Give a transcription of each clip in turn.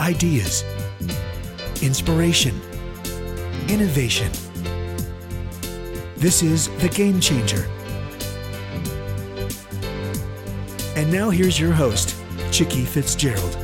Ideas, inspiration, innovation. This is The Game Changer. And now here's your host, Chicke Fitzgerald.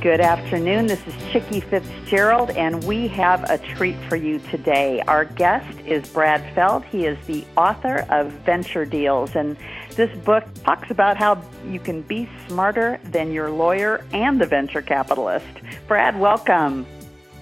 Good afternoon. This is Chicke Fitzgerald, and we have a treat for you today. Our guest is Brad Feld. He is the author of Venture Deals, and this book talks about how you can be smarter than your lawyer and the venture capitalist. Brad, welcome.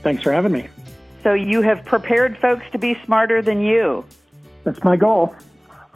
Thanks for having me. So, you have prepared folks to be smarter than you. That's my goal.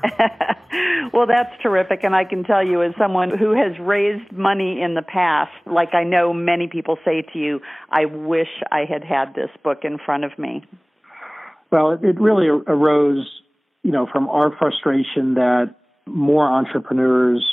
well, that's terrific. And I can tell you, as someone who has raised money in the past, like I know many people say to you, I wish I had had this book in front of me. Well, it really arose, you know, from our frustration that more entrepreneurs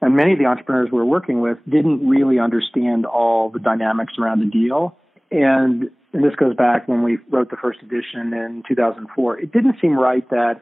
and many of the entrepreneurs we were working with didn't really understand all the dynamics around the deal. And, and this goes back when we wrote the first edition in 2004. It didn't seem right that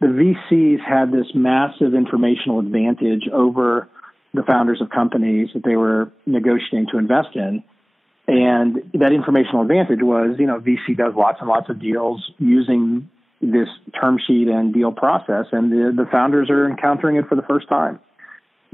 the VCs had this massive informational advantage over the founders of companies that they were negotiating to invest in. And that informational advantage was, you know, VC does lots and lots of deals using this term sheet and deal process, and the, the founders are encountering it for the first time.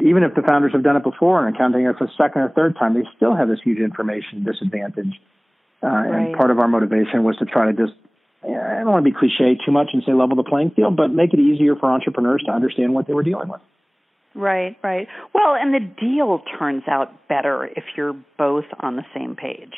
Even if the founders have done it before and encountering it for the second or third time, they still have this huge information disadvantage. Uh, right. And part of our motivation was to try to just I don't want to be cliche too much and say level the playing field, but make it easier for entrepreneurs to understand what they were dealing with. Right, right. Well, and the deal turns out better if you're both on the same page.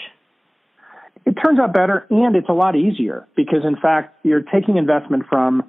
It turns out better, and it's a lot easier because, in fact, you're taking investment from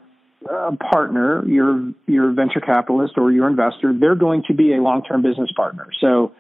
a partner, your your venture capitalist or your investor. They're going to be a long-term business partner, so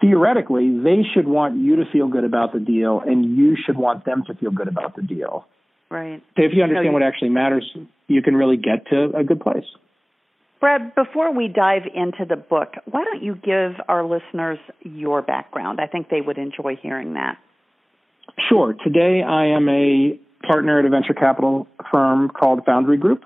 theoretically, they should want you to feel good about the deal, and you should want them to feel good about the deal. Right. So if you understand no, what actually matters, you can really get to a good place. Brad, before we dive into the book, why don't you give our listeners your background? I think they would enjoy hearing that. Sure. Today I am a partner at a venture capital firm called Foundry Group.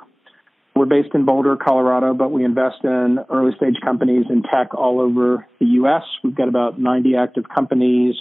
We're based in Boulder, Colorado, but we invest in early stage companies in tech all over the U.S. We've got about 90 active companies,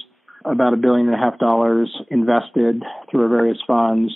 about a billion and a half dollars invested through our various funds.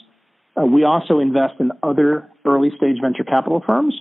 Uh, we also invest in other early stage venture capital firms.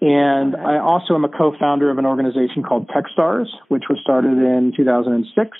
And I also am a co founder of an organization called Techstars, which was started in 2006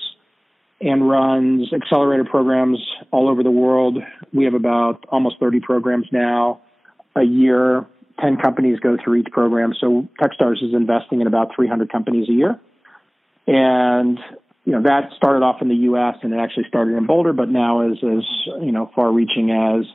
and runs accelerator programs all over the world. We have about almost 30 programs now a year. 10 companies go through each program. So Techstars is investing in about 300 companies a year. And you know that started off in the U.S. and it actually started in Boulder, but now is as you know far-reaching as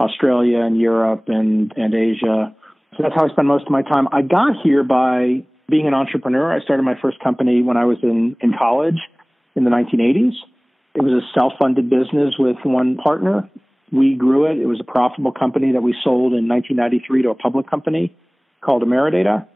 Australia and Europe and, and Asia. So that's how I spend most of my time. I got here by being an entrepreneur. I started my first company when I was in, in college in the 1980s. It was a self funded business with one partner. We grew it. It was a profitable company that we sold in 1993 to a public company called Ameridata.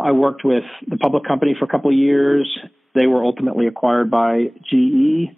I worked with the public company for a couple of years. They were ultimately acquired by GE,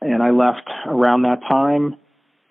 and I left around that time.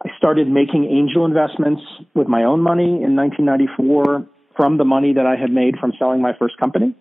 I started making angel investments with my own money in 1994 from the money that I had made from selling my first company.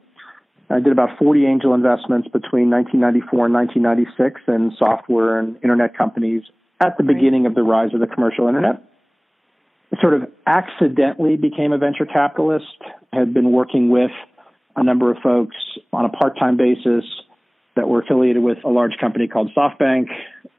I did about 40 angel investments between 1994 and 1996 in software and internet companies at the beginning of the rise of the commercial internet. I sort of accidentally became a venture capitalist, had been working with a number of folks on a part time basis that were affiliated with a large company called SoftBank.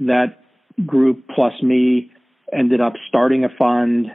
That group plus me ended up starting a fund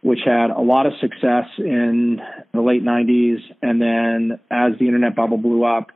which had a lot of success in the late 90s. And then as the internet bubble blew up,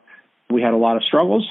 we had a lot of struggles,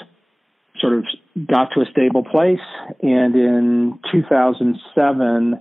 sort of got to a stable place. And in 2007,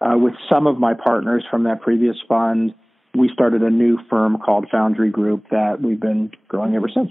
uh, with some of my partners from that previous fund, we started a new firm called Foundry Group that we've been growing ever since.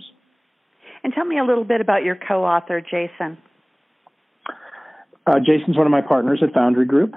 And tell me a little bit about your co author, Jason. Uh, Jason's one of my partners at Foundry Group.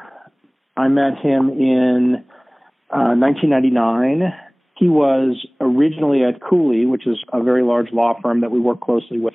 I met him in uh, 1999. He was originally at Cooley, which is a very large law firm that we work closely with,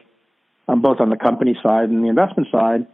um, both on the company side and the investment side.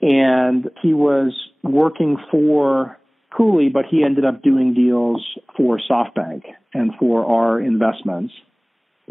And he was working for Cooley, but he ended up doing deals for SoftBank and for our investments.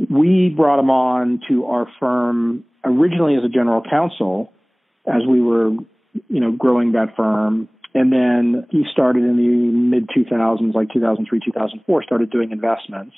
We brought him on to our firm originally as a general counsel as we were, you know, growing that firm. And then he started in the mid 2000s, like 2003, 2004, started doing investments.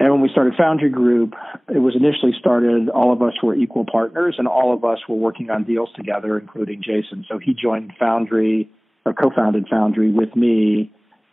And when we started Foundry Group, it was initially started, all of us were equal partners and all of us were working on deals together, including Jason. So he joined Foundry, or co founded Foundry with me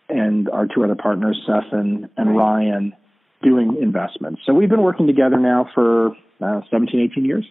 and our two other partners, Seth and, and Ryan, doing investments. So we've been working together now for uh, 17, 18 years.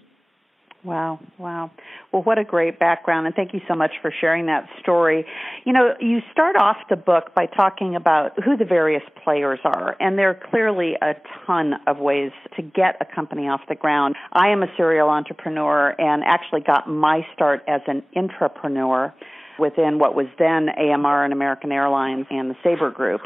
Wow, wow. Well, what a great background, and thank you so much for sharing that story. You know, you start off the book by talking about who the various players are, and there are clearly a ton of ways to get a company off the ground. I am a serial entrepreneur and actually got my start as an intrapreneur within what was then AMR and American Airlines and the Sabre Group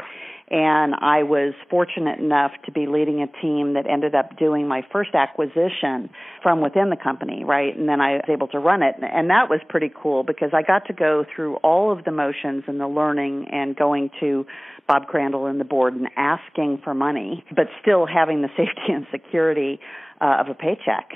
and I was fortunate enough to be leading a team that ended up doing my first acquisition from within the company, right? And then I was able to run it. And that was pretty cool because I got to go through all of the motions and the learning and going to Bob Crandall and the board and asking for money, but still having the safety and security uh, of a paycheck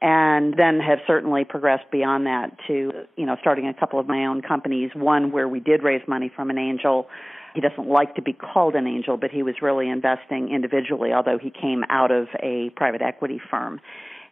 and then have certainly progressed beyond that to you know starting a couple of my own companies one where we did raise money from an angel he doesn't like to be called an angel, but he was really investing individually, although he came out of a private equity firm.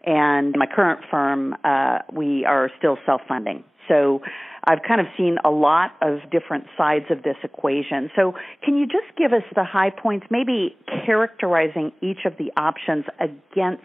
And my current firm, uh, we are still self funding. So I've kind of seen a lot of different sides of this equation. So can you just give us the high points, maybe characterizing each of the options against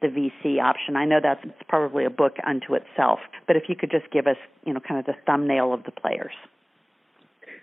the VC option? I know that's probably a book unto itself, but if you could just give us, you know, kind of the thumbnail of the players.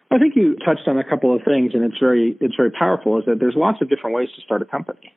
I think you touched on a couple of things, and it's very it's very powerful. Is that there's lots of different ways to start a company,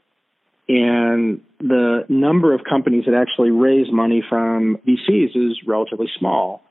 and the number of companies that actually raise money from VCs is relatively small.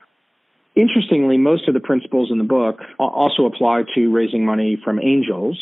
Interestingly, most of the principles in the book also apply to raising money from angels,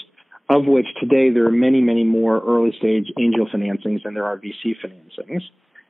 of which today there are many, many more early stage angel financings than there are VC financings.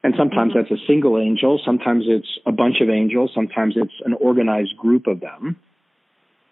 And sometimes mm-hmm. that's a single angel, sometimes it's a bunch of angels, sometimes it's an organized group of them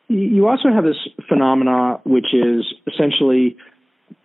you also have this phenomena which is essentially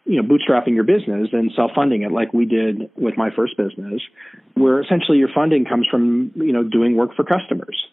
you know bootstrapping your business and self-funding it like we did with my first business where essentially your funding comes from you know doing work for customers.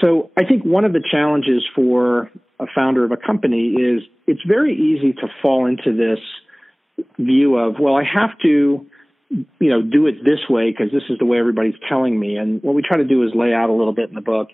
So i think one of the challenges for a founder of a company is it's very easy to fall into this view of well i have to you know do it this way because this is the way everybody's telling me. And what we try to do is lay out a little bit in the book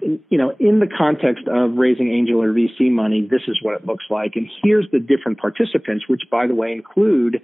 you know, in the context of raising angel or VC money, this is what it looks like. And here's the different participants, which, by the way, include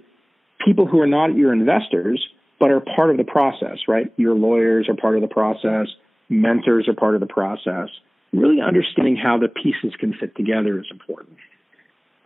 people who are not your investors, but are part of the process, right? Your lawyers are part of the process, mentors are part of the process. Really understanding how the pieces can fit together is important.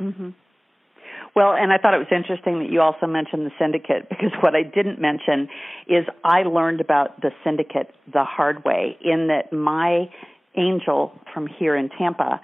Mm-hmm. Well, and I thought it was interesting that you also mentioned the syndicate because what I didn't mention is I learned about the syndicate the hard way in that my angel from here in Tampa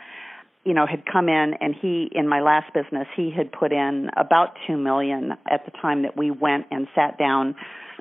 you know had come in and he in my last business he had put in about 2 million at the time that we went and sat down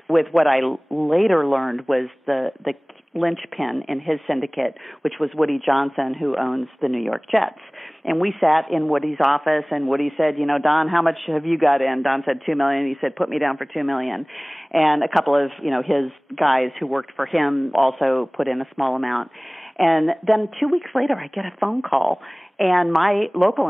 with what I later learned was the the linchpin in his syndicate, which was Woody Johnson, who owns the New York Jets. And we sat in Woody's office, and Woody said, "You know, Don, how much have you got in?" Don said two million. He said, "Put me down for two million. And a couple of you know his guys who worked for him also put in a small amount. And then two weeks later, I get a phone call, and my local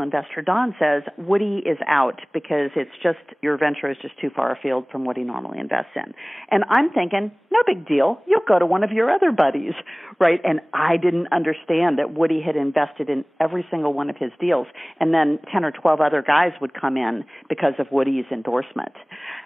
investor, Don, says Woody is out because it's just your venture is just too far afield from what he normally invests in. And I'm thinking, no big deal. You'll go to one of your other buddies, right? And I didn't understand that Woody had invested in every single one of his deals. And then 10 or 12 other guys would come in because of Woody's endorsement.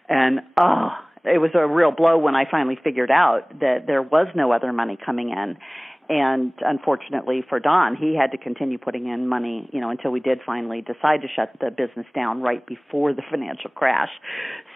And, oh, it was a real blow when I finally figured out that there was no other money coming in and unfortunately for Don, he had to continue putting in money, you know, until we did finally decide to shut the business down right before the financial crash.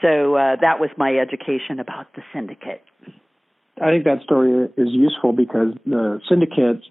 So uh, that was my education about the syndicate. I think that story is useful because the syndicates,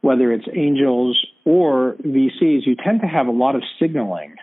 whether it's angels or VCs, you tend to have a lot of signaling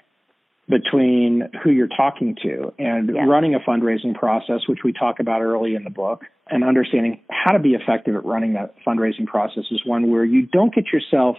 between who you're talking to and yeah. running a fundraising process, which we talk about early in the book, and understanding how to be effective at running that fundraising process is one where you don't get yourself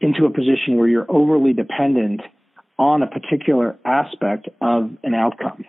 into a position where you're overly dependent on a particular aspect of an outcome.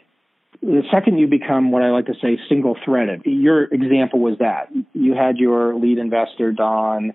The second you become what I like to say single threaded, your example was that you had your lead investor, Don,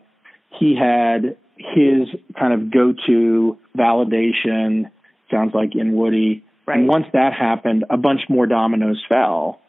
he had his kind of go to validation, sounds like in Woody. Right. And once that happened, a bunch more dominoes fell.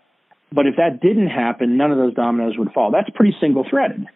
But if that didn't happen, none of those dominoes would fall. That's pretty single threaded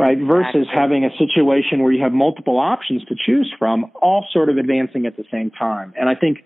right? Versus having a situation where you have multiple options to choose from, all sort of advancing at the same time. And I think,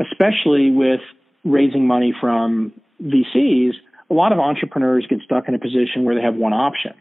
especially with raising money from VCs, a lot of entrepreneurs get stuck in a position where they have one option.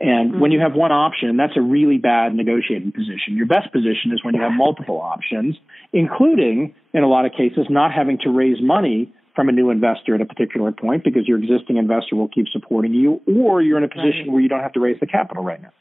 And mm-hmm. when you have one option, that's a really bad negotiating position. Your best position is when you have multiple options, including, in a lot of cases, not having to raise money from a new investor at a particular point because your existing investor will keep supporting you, or you're in a position right. where you don't have to raise the capital right now.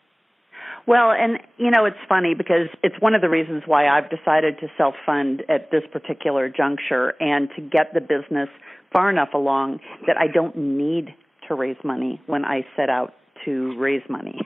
Well, and you know, it's funny because it's one of the reasons why I've decided to self fund at this particular juncture and to get the business far enough along that I don't need to raise money when I set out to raise money.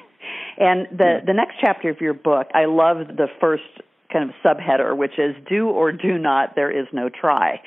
And the the next chapter of your book, I love the first kind of subheader, which is do or do not, there is no try.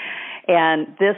And this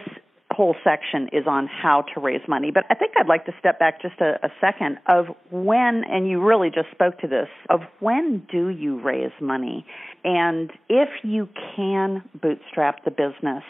whole section is on how to raise money. But I think I'd like to step back just a, a, second of when, and you really just spoke to this, of when do you raise money? And if you can bootstrap the business,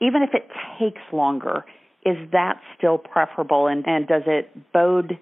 even if it takes longer, is that still preferable? And, and does it bode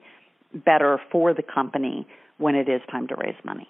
better for the company when it is time to raise money?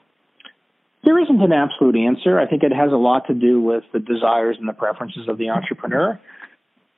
There isn't an absolute answer. I think it has a lot to do with the desires and the preferences of the entrepreneur.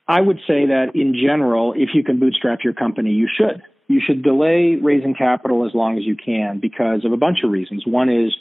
I would say that in general, if you can bootstrap your company, you should. You should delay raising capital as long as you can because of a bunch of reasons. One is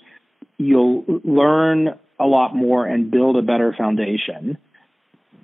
you'll learn a lot more and build a better foundation.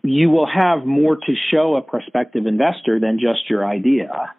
You will have more to show a prospective investor than just your idea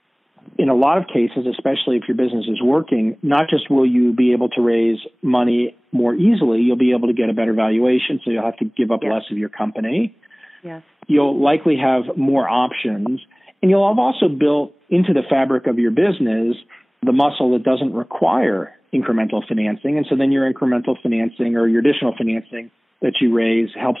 in a lot of cases, especially if your business is working, not just will you be able to raise money more easily, you'll be able to get a better valuation, so you'll have to give up yes. less of your company. Yes. You'll likely have more options, and you'll have also built into the fabric of your business the muscle that doesn't require incremental financing. And so then your incremental financing or your additional financing that you raise helps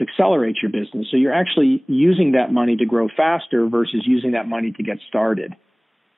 accelerate your business. So you're actually using that money to grow faster versus using that money to get started.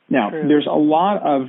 Now, True. there's a lot of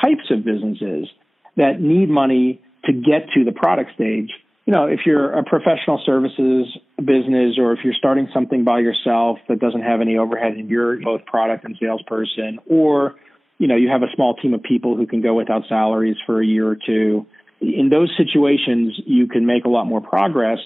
types of businesses that need money to get to the product stage. You know, if you're a professional services business or if you're starting something by yourself that doesn't have any overhead and you're both product and salesperson, or, you know, you have a small team of people who can go without salaries for a year or two, in those situations, you can make a lot more progress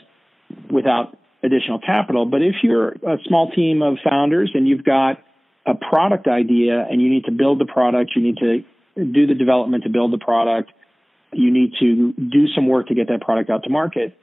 without additional capital. But if you're a small team of founders and you've got a product idea and you need to build the product, you need to do the development to build the product, you need to do some work to get that product out to market.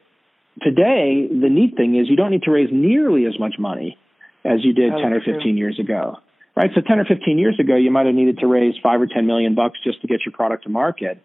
Today, the neat thing is you don't need to raise nearly as much money as you did 10 or 15 true. years ago. Right? So 10 or 15 years ago, you might have needed to raise 5 or 10 million bucks just to get your product to market.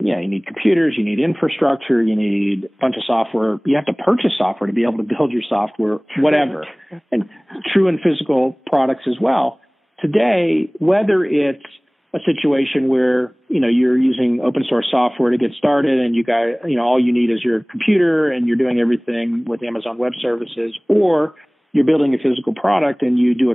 Yeah, you need computers, you need infrastructure, you need a bunch of software. You have to purchase software to be able to build your software, whatever. and true in physical products as well. Today, whether it's a situation where you know you're using open source software to get started and you got you know all you need is your computer and you're doing everything with Amazon Web Services or you're building a physical product and you do a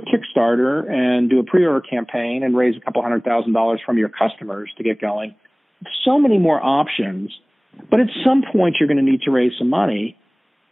Kickstarter and do a pre-order campaign and raise a couple hundred thousand dollars from your customers to get going so many more options. But at some point, you're going to need to raise some money.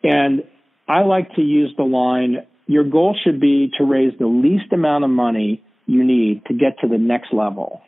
And I like to use the line your goal should be to raise the least amount of money you need to get to the next level.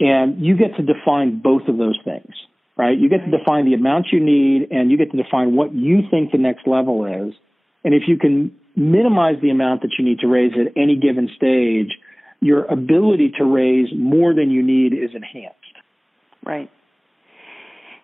And you get to define both of those things, right? You get to define the amount you need and you get to define what you think the next level is. And if you can minimize the amount that you need to raise at any given stage, your ability to raise more than you need is enhanced. Right.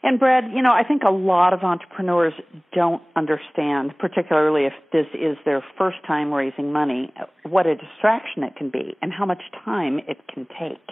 And Brad, you know, I think a lot of entrepreneurs don't understand, particularly if this is their first time raising money, what a distraction it can be and how much time it can take.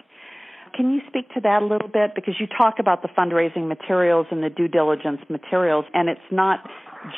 Can you speak to that a little bit? Because you talk about the fundraising materials and the due diligence materials, and it's not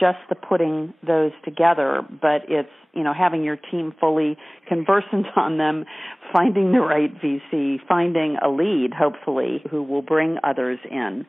just the putting those together, but it's, you know, having your team fully conversant on them, finding the right VC, finding a lead, hopefully, who will bring others in.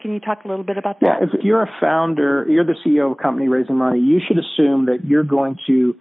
Can you talk a little bit about that? Yeah, if you're a founder, you're the CEO of a company raising money, you should assume that you're going to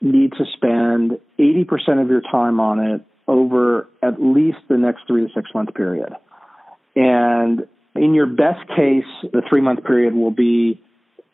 need to spend 80% of your time on it over at least the next three to six month period. And in your best case, the three month period will be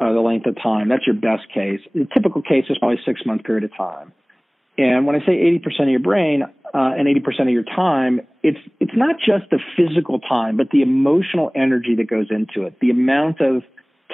uh, the length of time. That's your best case. The typical case is probably six month period of time. And when I say 80% of your brain uh, and 80% of your time, it's it's not just the physical time, but the emotional energy that goes into it. The amount of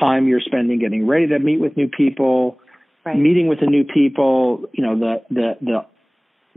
time you're spending getting ready to meet with new people, right. meeting with the new people. You know the the the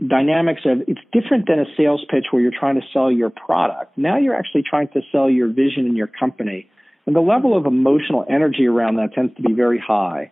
dynamics of it's different than a sales pitch where you're trying to sell your product. Now you're actually trying to sell your vision and your company. And the level of emotional energy around that tends to be very high.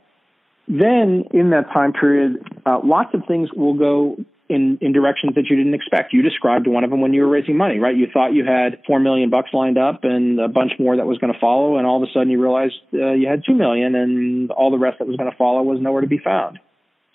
Then in that time period, uh, lots of things will go in, in directions that you didn't expect. You described one of them when you were raising money, right? You thought you had four million bucks lined up and a bunch more that was going to follow, and all of a sudden you realized uh, you had two million, and all the rest that was going to follow was nowhere to be found.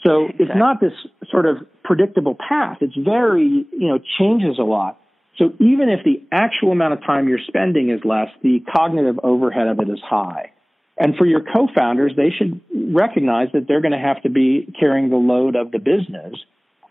So exactly. it's not this sort of predictable path. It's very, you know, changes a lot. So even if the actual amount of time you're spending is less, the cognitive overhead of it is high. And for your co-founders, they should recognize that they're going to have to be carrying the load of the business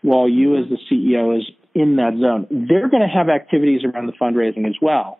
while you as the CEO is in that zone. They're going to have activities around the fundraising as well.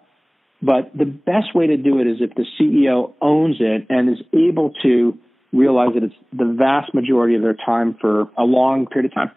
But the best way to do it is if the CEO owns it and is able to realize that it's the vast majority of their time for a long period of time.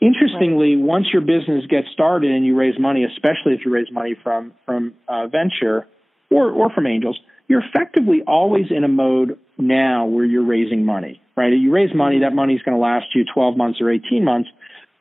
Interestingly, right. once your business gets started and you raise money, especially if you raise money from from uh, venture or or from angels, you're effectively always in a mode now where you're raising money. Right? You raise money, that money is going to last you 12 months or 18 months.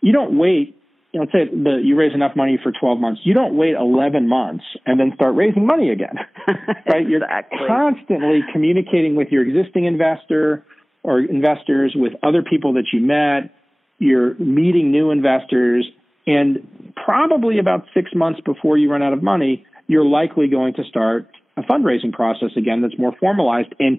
You don't wait you know, let's say the, you raise enough money for 12 months. You don't wait 11 months and then start raising money again, right? You're constantly communicating with your existing investor or investors, with other people that you met. You're meeting new investors, and probably about six months before you run out of money, you're likely going to start a fundraising process again that's more formalized and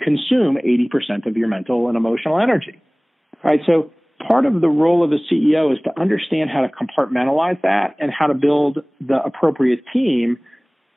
consume 80% of your mental and emotional energy. Right? So part of the role of a CEO is to understand how to compartmentalize that and how to build the appropriate team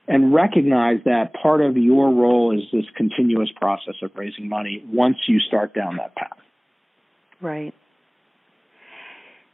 and recognize that part of your role is this continuous process of raising money once you start down that path. Right.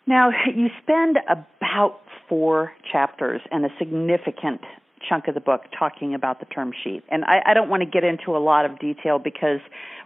Now, you spend about four chapters and a significant chunk of the book talking about the term sheet. And I, I don't want to get into a lot of detail because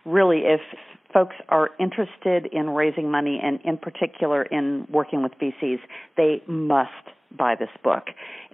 really, if folks are interested in raising money and in particular in working with VCs, they must buy this book.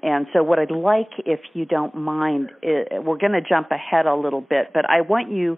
And so what I'd like if you don't mind we're going to jump ahead a little bit, but I want you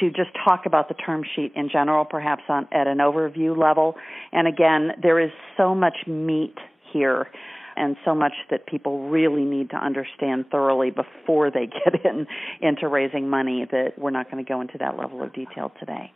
to just talk about the term sheet in general perhaps on at an overview level. And again, there is so much meat here and so much that people really need to understand thoroughly before they get in into raising money that we're not going to go into that level of detail today.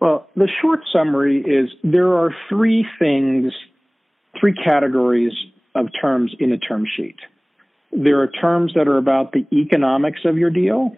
Well, the short summary is there are three things, three categories of terms in a term sheet. There are terms that are about the economics of your deal.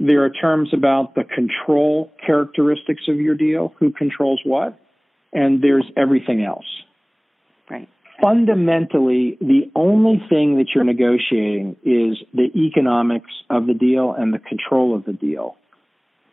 There are terms about the control characteristics of your deal, who controls what, and there's everything else. Right. Fundamentally, the only thing that you're negotiating is the economics of the deal and the control of the deal.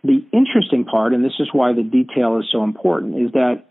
The interesting part, and this is why the detail is so important, is that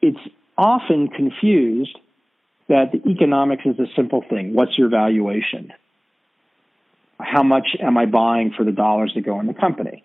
it's often confused that the economics is a simple thing. What's your valuation? How much am I buying for the dollars that go in the company?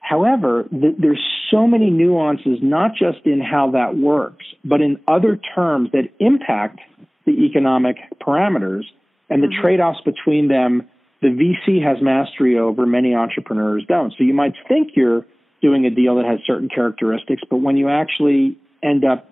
However, th- there's so many nuances, not just in how that works, but in other terms that impact the economic parameters and the mm-hmm. trade offs between them the VC has mastery over, many entrepreneurs don't. So you might think you're doing a deal that has certain characteristics, but when you actually end up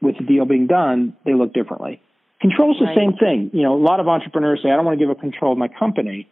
with the deal being done, they look differently. Control is the right. same thing. You know, a lot of entrepreneurs say, I don't want to give up control of my company.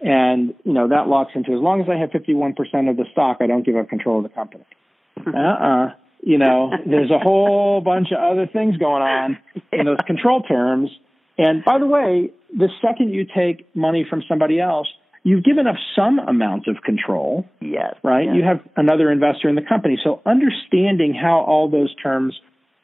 And, you know, that locks into as long as I have 51% of the stock, I don't give up control of the company. uh-uh. You know, there's a whole bunch of other things going on in those control terms. And by the way, the second you take money from somebody else, you've given up some amount of control. Yes. Right? Yes. You have another investor in the company. So understanding how all those terms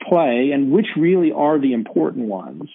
play and which really are the important ones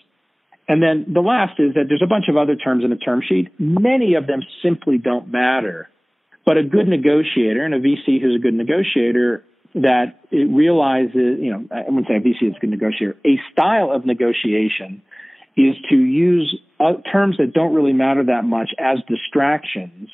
And then the last is that there's a bunch of other terms in the term sheet. Many of them simply don't matter. But a good negotiator and a VC who's a good negotiator that it realizes, you know, I wouldn't say a VC is a good negotiator, a style of negotiation is to use uh, terms that don't really matter that much as distractions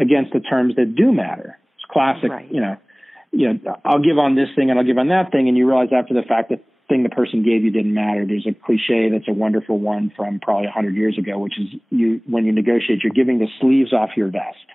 against the terms that do matter. It's classic, right. you know, you know, I'll give on this thing and I'll give on that thing, and you realize after the fact that thing the person gave you didn't matter. There's a cliche that's a wonderful one from probably 100 years ago, which is you when you negotiate, you're giving the sleeves off your vest.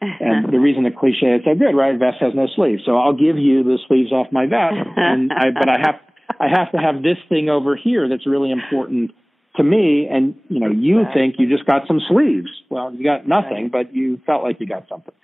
and the reason the cliche is so good, right? Vest has no sleeves, so I'll give you the sleeves off my vest, and I, but I have I have to have this thing over here that's really important to me. And you know, you think you just got some sleeves. Well, you got nothing, but you felt like you got something.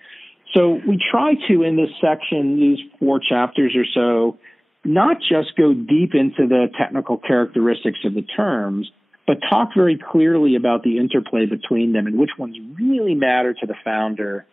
So we try to, in this section, these four chapters or so, not just go deep into the technical characteristics of the terms, but talk very clearly about the interplay between them and which ones really matter to the founder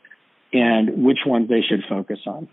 and which ones they should focus on.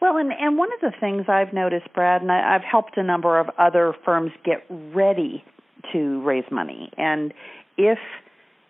Well, and, and one of the things I've noticed, Brad, and I, I've helped a number of other firms get ready to raise money. And if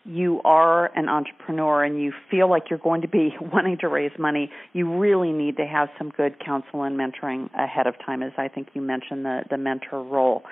you are an entrepreneur and you feel like you're going to be wanting to raise money, you really need to have some good counsel and mentoring ahead of time, as I think you mentioned the, the mentor role.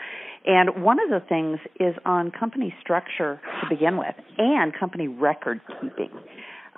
And one of the things is on company structure to begin with and company record keeping,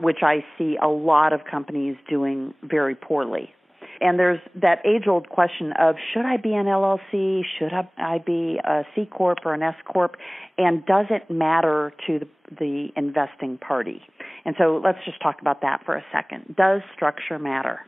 which I see a lot of companies doing very poorly. And there's that age old question of should I be an LLC? Should I be a C Corp or an S Corp? And does it matter to the, the investing party? And so let's just talk about that for a second. Does structure matter?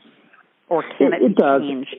Or can it, it, it does. changed?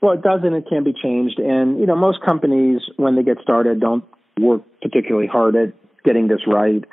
Well, it does and it can be changed. And, you know, most companies, when they get started, don't work particularly hard at getting this right.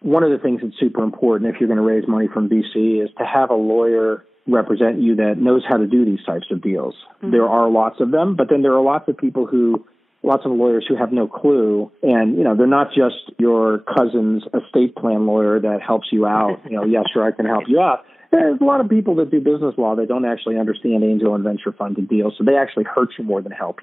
One of the things that's super important if you're going to raise money from VC is to have a lawyer represent you that knows how to do these types of deals. Mm-hmm. There are lots of them, but then there are lots of people who lots of lawyers who have no clue and you know they're not just your cousin's estate plan lawyer that helps you out you know yes sure i can help you out there's a lot of people that do business law that don't actually understand angel and venture funded deals so they actually hurt you more than help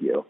you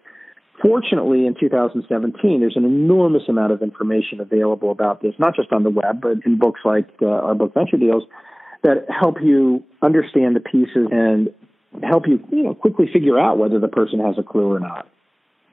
fortunately in 2017 there's an enormous amount of information available about this not just on the web but in books like uh, our book venture deals that help you understand the pieces and help you, you know, quickly figure out whether the person has a clue or not.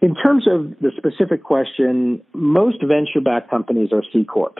In terms of the specific question, most venture-backed companies are C corps,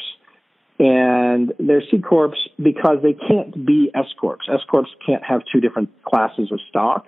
and they're C corps because they can't be S corps. S corps can't have two different classes of stock,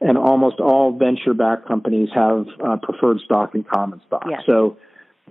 and almost all venture-backed companies have uh, preferred stock and common stock. Yes. So,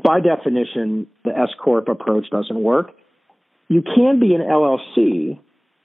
by definition, the S corp approach doesn't work. You can be an LLC,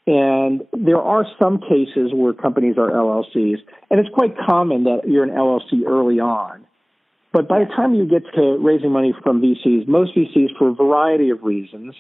and there are some cases where companies are LLCs, and it's quite common that you're an LLC early on. But by the time you get to raising money from VCs, most VCs, for a variety of reasons,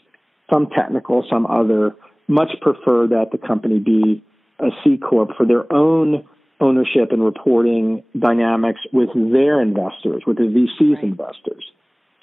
some technical, some other, much prefer that the company be a C corp for their own ownership and reporting dynamics with their investors, with the VC's right. investors.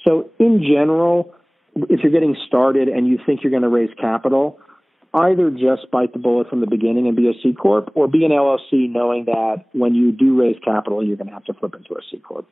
So, in general, if you're getting started and you think you're going to raise capital, either just bite the bullet from the beginning and be a C corp, or be an LLC, knowing that when you do raise capital, you're going to have to flip into a C corp.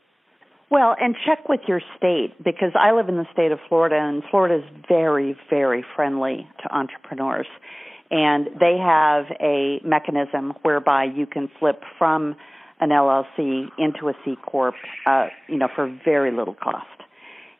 Well, and check with your state because I live in the state of Florida, and Florida is very, very friendly to entrepreneurs, and they have a mechanism whereby you can flip from an LLC into a C corp, uh, you know, for very little cost.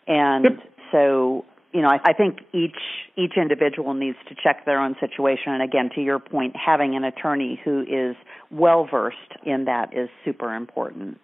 And yep. so you know, I, I think each each individual needs to check their own situation. And again, to your point, having an attorney who is well versed in that is super important.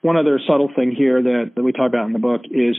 One other subtle thing here that, that we talk about in the book is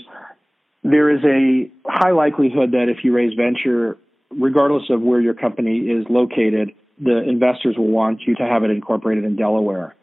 there is a high likelihood that if you raise venture, regardless of where your company is located, the investors will want you to have it incorporated in Delaware.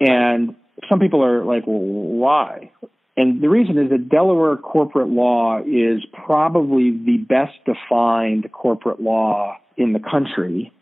And some people are like, well, why? And the reason is that Delaware corporate law is probably the best defined corporate law in the country.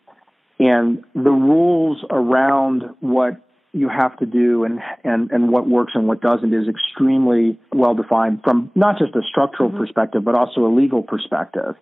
And the rules around what you have to do and, and, and what works and what doesn't is extremely well defined from not just a structural mm-hmm. perspective, but also a legal perspective.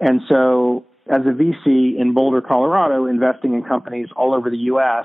And so, as a VC in Boulder, Colorado, investing in companies all over the U.S.,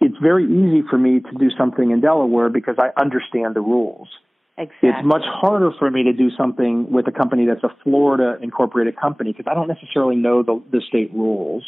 it's very easy for me to do something in Delaware because I understand the rules. Exactly. It's much harder for me to do something with a company that's a Florida incorporated company because I don't necessarily know the, the state rules.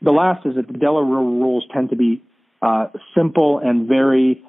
The last is that the Delaware rules tend to be uh, simple and very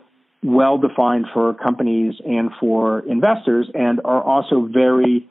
well defined for companies and for investors, and are also very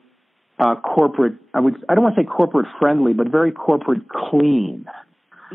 uh, corporate. I would I don't want to say corporate friendly, but very corporate clean.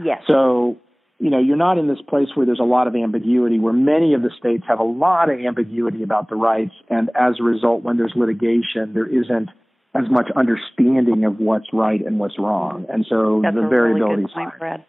Yes. So you know, you're not in this place where there's a lot of ambiguity, where many of the states have a lot of ambiguity about the rights, and as a result, when there's litigation, there isn't as much understanding of what's right and what's wrong, and so That's the variability really point. Brad.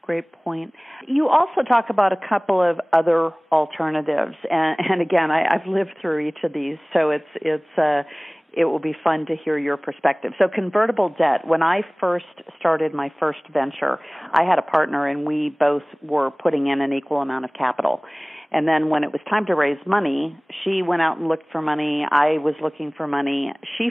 Great point. You also talk about a couple of other alternatives, and, and again, I, I've lived through each of these, so it's it's uh, it will be fun to hear your perspective. So, convertible debt. When I first started my first venture, I had a partner, and we both were putting in an equal amount of capital. And then when it was time to raise money, she went out and looked for money. I was looking for money. She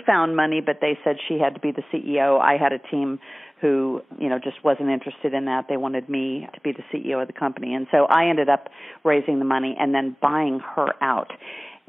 found money, but they said she had to be the CEO. I had a team who, you know, just wasn't interested in that. They wanted me to be the CEO of the company. And so I ended up raising the money and then buying her out.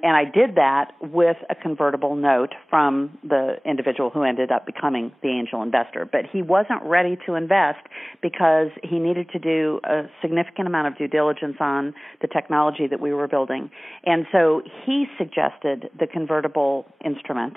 And I did that with a convertible note from the individual who ended up becoming the angel investor. But he wasn't ready to invest because he needed to do a significant amount of due diligence on the technology that we were building. And so he suggested the convertible instrument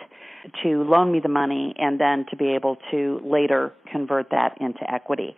to loan me the money and then to be able to later convert that into equity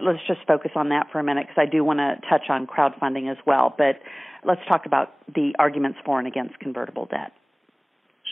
let's just focus on that for a minute because I do want to touch on crowdfunding as well. But let's talk about the arguments for and against convertible debt.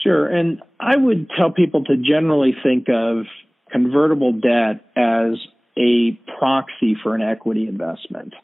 Sure. And I would tell people to generally think of convertible debt as a proxy for an equity investment.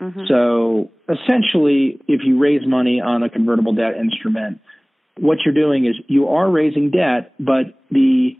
Mm-hmm. So essentially, if you raise money on a convertible debt instrument, what you're doing is you are raising debt, but the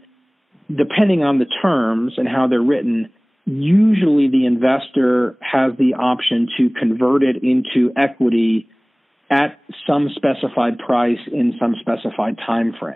depending on the terms and how they're written, usually the investor has the option to convert it into equity at some specified price in some specified time frame.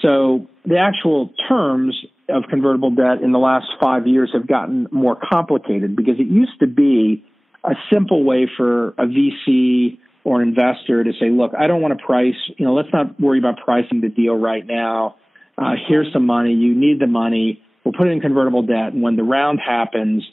So the actual terms of convertible debt in the last five years have gotten more complicated because it used to be a simple way for a VC or an investor to say, look, I don't want to price, you know, let's not worry about pricing the deal right now. Uh, here's some money. You need the money We'll put it in convertible debt, and when the round happens,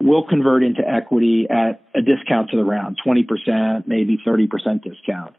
we'll convert into equity at a discount to the round, 20%, maybe 30% discount.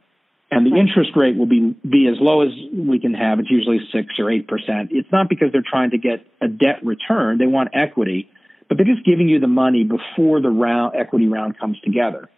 And the interest rate will be, be as low as we can have. It's usually 6 or 8%. It's not because they're trying to get a debt return. They want equity, but they're just giving you the money before the round, equity round comes together.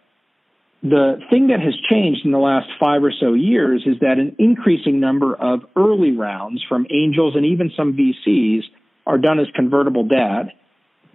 The thing that has changed in the last five or so years is that an increasing number of early rounds from angels and even some VCs are done as convertible debt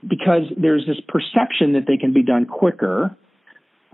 because there's this perception that they can be done quicker.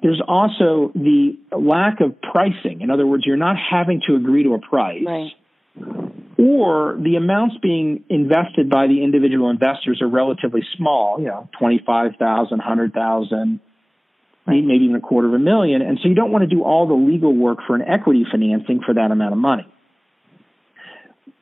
There's also the lack of pricing. In other words, you're not having to agree to a price. Right. Or the amounts being invested by the individual investors are relatively small, you know, 25,000, 100,000, right. maybe even a quarter of a million. And so you don't want to do all the legal work for an equity financing for that amount of money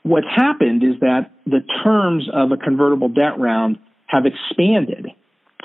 what's happened is that the terms of a convertible debt round have expanded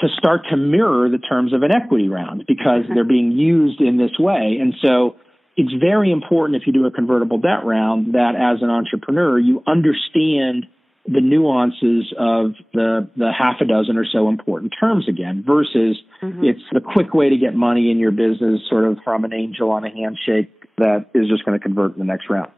to start to mirror the terms of an equity round because they're being used in this way. And so it's very important if you do a convertible debt round that as an entrepreneur, you understand the nuances of the, the half a dozen or so important terms again versus mm-hmm. it's the quick way to get money in your business sort of from an angel on a handshake that is just going to convert in the next round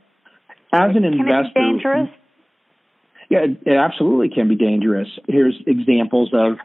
as an can investor, it be dangerous? Yeah, it, it absolutely can be dangerous. Here's examples of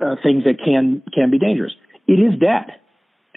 uh, things that can can be dangerous. It is debt.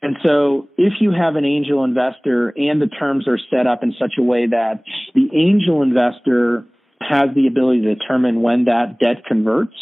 And so if you have an angel investor and the terms are set up in such a way that the angel investor has the ability to determine when that debt converts,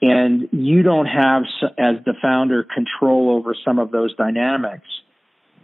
and you don't have, as the founder, control over some of those dynamics,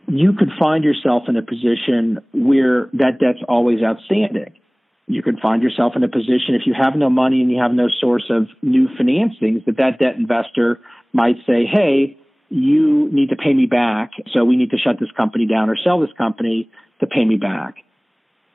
you could find yourself in a position where that debt's always outstanding. You could find yourself in a position if you have no money and you have no source of new financings that that debt investor might say, "Hey, you need to pay me back, so we need to shut this company down or sell this company to pay me back."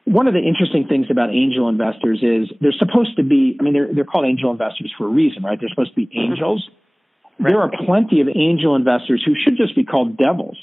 One of the interesting things about angel investors is they're supposed to be, I mean, they're, they're called angel investors for a reason, right? They're supposed to be angels. Right. There are plenty of angel investors who should just be called devils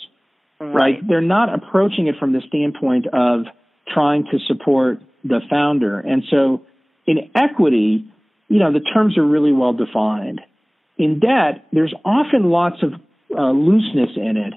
right. They're not approaching it from the standpoint of trying to support the founder. And so in equity, you know, the terms are really well defined. In debt, there's often lots of uh, looseness in it,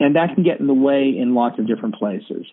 and that can get in the way in lots of different places.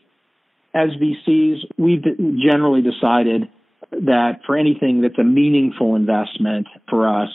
As VCs, we've generally decided that for anything that's a meaningful investment for us,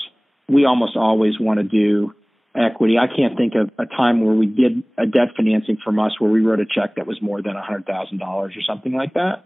we almost always want to do equity. I can't think of a time where we did a debt financing from us where we wrote a check that was more than $100,000 or something like that.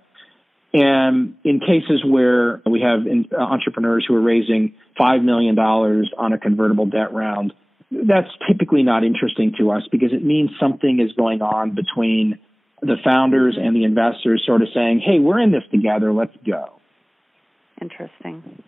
And in cases where we have uh, entrepreneurs who are raising $5 million on a convertible debt round, that's typically not interesting to us because it means something is going on between the founders and the investors sort of saying, hey, we're in this together, let's go. Interesting.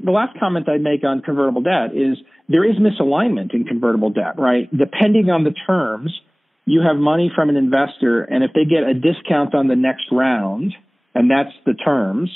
The last comment I'd make on convertible debt is there is misalignment in convertible debt, right? Depending on the terms, you have money from an investor, and if they get a discount on the next round, and that's the terms,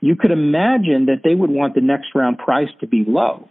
you could imagine that they would want the next round price to be low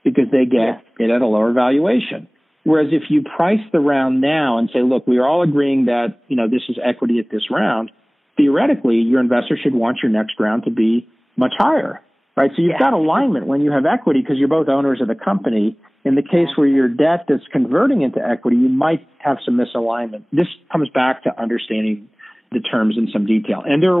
because they get it at a lower valuation. Whereas if you price the round now and say, look, we are all agreeing that, you know, this is equity at this round, theoretically, your investor should want your next round to be much higher, right? So you've yeah. got alignment when you have equity because you're both owners of the company. In the case where your debt is converting into equity, you might have some misalignment. This comes back to understanding the terms in some detail. And there are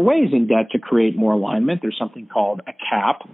ways in debt to create more alignment. There's something called a cap,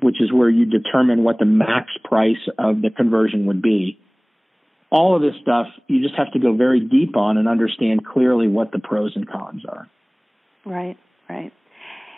which is where you determine what the max price of the conversion would be. All of this stuff, you just have to go very deep on and understand clearly what the pros and cons are. Right, right.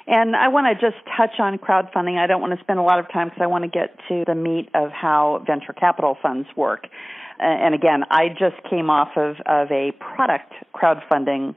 And I want to just touch on crowdfunding. I don't want to spend a lot of time because I want to get to the meat of how venture capital funds work. And again, I just came off of, of a product crowdfunding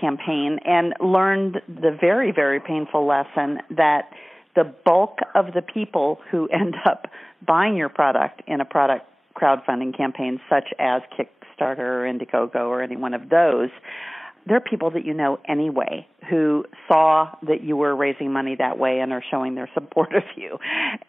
campaign and learned the very, very painful lesson that the bulk of the people who end up buying your product in a product crowdfunding campaign, such as Kickstarter or Indiegogo or any one of those, they're people that you know anyway who saw that you were raising money that way and are showing their support of you.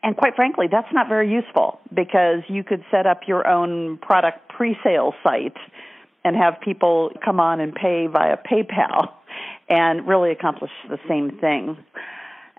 And quite frankly, that's not very useful because you could set up your own product pre-sale site and have people come on and pay via PayPal and really accomplish the same thing.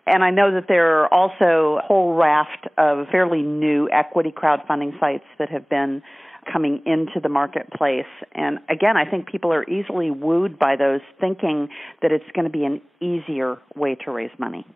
And I know that there are also a whole raft of fairly new equity crowdfunding sites that have been coming into the marketplace. And again, I think people are easily wooed by those, thinking that it's going to be an easier way to raise money.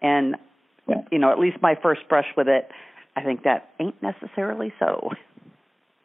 And, you know, at least my first brush with it, I think that ain't necessarily so.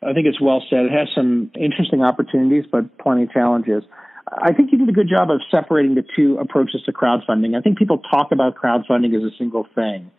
I think it's well said. It has some interesting opportunities, but plenty of challenges. I think you did a good job of separating the two approaches to crowdfunding. I think people talk about crowdfunding as a single thing,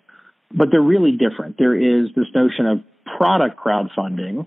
but they're really different. There is this notion of product crowdfunding,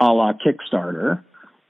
a la Kickstarter,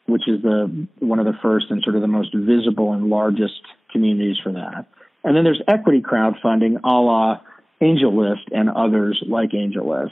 which is the one of the first and sort of the most visible and largest communities for that. And then there's equity crowdfunding, a la AngelList and others like AngelList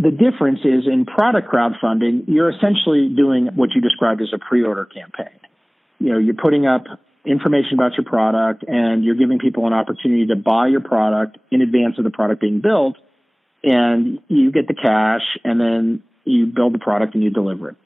the difference is in product crowdfunding, you're essentially doing what you described as a pre-order campaign. You know, you're putting up information about your product and you're giving people an opportunity to buy your product in advance of the product being built and you get the cash and then you build the product and you deliver it.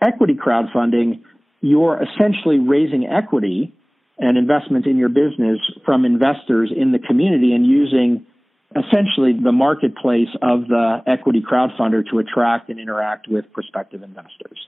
Equity crowdfunding, you're essentially raising equity and investment in your business from investors in the community and using essentially the marketplace of the equity crowdfunder to attract and interact with prospective investors.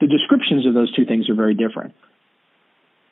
The descriptions of those two things are very different.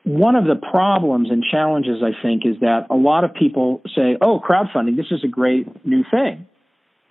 One of the problems and challenges, I think, is that a lot of people say, oh, crowdfunding, this is a great new thing.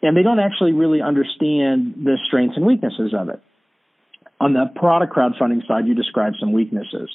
And they don't actually really understand the strengths and weaknesses of it. On the product crowdfunding side, you describe some weaknesses,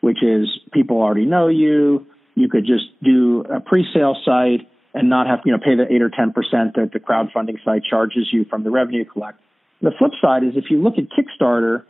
which is people already know you. You could just do a pre sale site and not have you know pay the eight or ten percent that the crowdfunding site charges you from the revenue you collect. The flip side is if you look at Kickstarter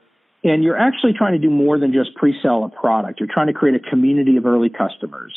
and you're actually trying to do more than just pre-sell a product, you're trying to create a community of early customers.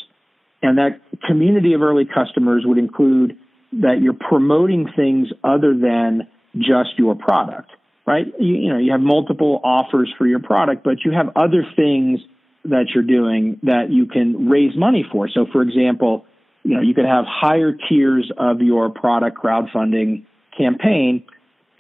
And that community of early customers would include that you're promoting things other than just your product, right? You, you know, you have multiple offers for your product, but you have other things that you're doing that you can raise money for. So, for example, you know, you could have higher tiers of your product crowdfunding campaign.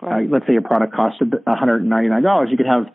Right. Uh, let's say your product costed $199. You could have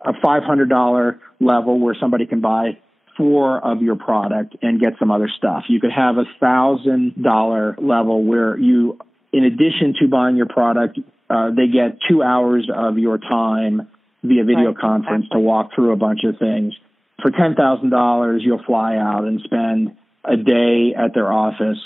a $500 level where somebody can buy four of your product and get some other stuff. You could have a thousand dollar level where you, in addition to buying your product, uh, they get two hours of your time via video right, conference to walk through a bunch of things. For ten thousand dollars, you'll fly out and spend a day at their office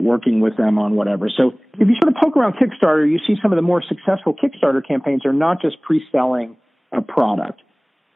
working with them on whatever. So if you sort of poke around Kickstarter, you see some of the more successful Kickstarter campaigns are not just pre-selling a product.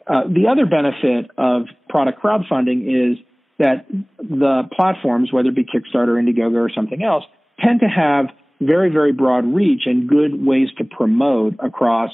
Uh, the other benefit of product crowdfunding is that the platforms, whether it be Kickstarter, Indiegogo, or something else, tend to have very, very broad reach and good ways to promote across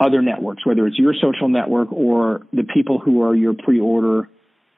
other networks, whether it's your social network or the people who are your pre-order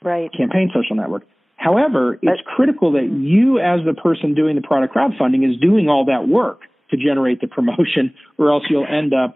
right. campaign social network. However, it's critical that you, as the person doing the product crowdfunding, is doing all that work to generate the promotion, or else you'll end up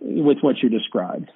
with what you described.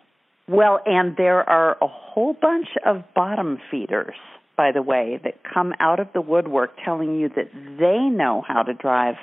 Well, and there are a whole bunch of bottom feeders, by the way, that come out of the woodwork telling you that they know how to drive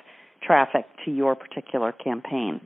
traffic to your particular campaign.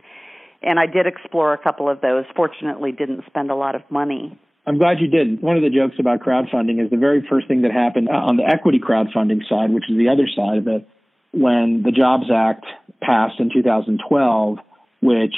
And I did explore a couple of those. Fortunately, didn't spend a lot of money I'm glad you did. One of the jokes about crowdfunding is the very first thing that happened uh, on the equity crowdfunding side, which is the other side of it, when the Jobs Act passed in 2012, which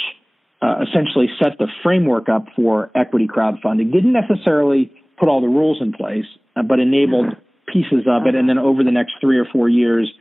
uh, essentially set the framework up for equity crowdfunding. Didn't necessarily put all the rules in place, uh, but enabled pieces of it. And then over the next three or four years,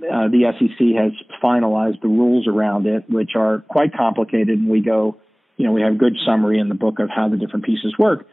uh, the SEC has finalized the rules around it, which are quite complicated. And we go, you know, we have good summary in the book of how the different pieces work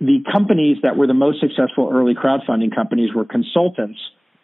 the companies that were the most successful early crowdfunding companies were consultants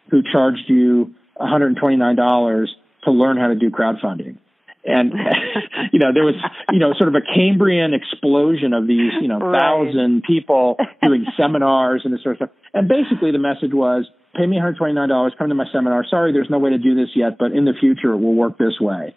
who charged you $129 to learn how to do crowdfunding. And, you know, there was, you know, sort of a Cambrian explosion of these, you know, right. thousand people doing seminars and this sort of stuff. And basically the message was, pay me $129, come to my seminar. Sorry, there's no way to do this yet, but in the future it will work this way.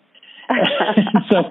so,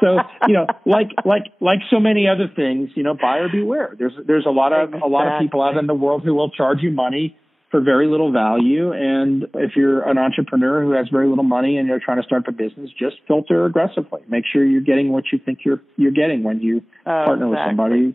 so you know, like like like so many other things, you know, buyer beware. There's there's a lot of exactly. a lot of people out in the world who will charge you money for very little value. And if you're an entrepreneur who has very little money and you're trying to start a business, just filter aggressively. Make sure you're getting what you think you're you're getting when you oh, partner exactly. with somebody.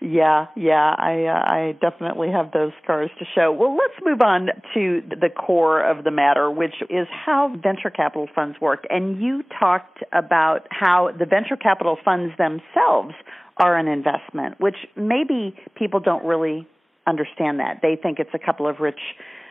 Yeah, yeah, I uh, I definitely have those scars to show. Well, let's move on to the core of the matter, which is how venture capital funds work. And you talked about how the venture capital funds themselves are an investment, which maybe people don't really understand that. They think it's a couple of rich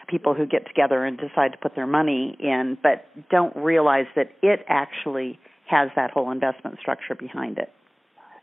people who get together and decide to put their money in, but don't realize that it actually has that whole investment structure behind it.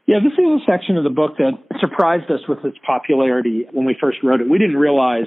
Yeah, this is a section of the book that surprised us with its popularity when we first wrote it. We didn't realize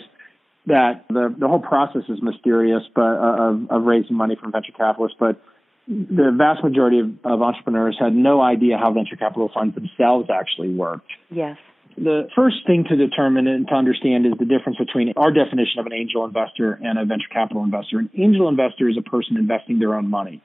that the the whole process is mysterious, but uh, of, of raising money from venture capitalists. But the vast majority of, of entrepreneurs had no idea how venture capital funds themselves actually worked. Yes. The first thing to determine and to understand is the difference between our definition of an angel investor and a venture capital investor. An angel investor is a person investing their own money.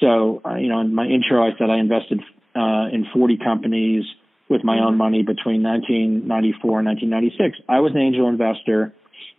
So, uh, you know, in my intro, I said I invested uh, in 40 companies with my own money between 1994 and 1996. I was an angel investor.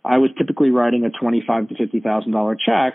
I was typically writing a twenty-five to fifty thousand dollar check.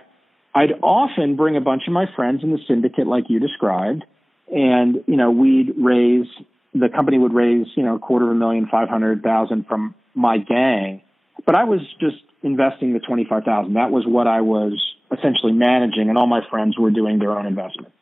I'd often bring a bunch of my friends in the syndicate, like you described, and you know we'd raise the company would raise you know a quarter of a million, five hundred thousand from my gang, but I was just investing the twenty-five thousand. That was what I was essentially managing, and all my friends were doing their own investment.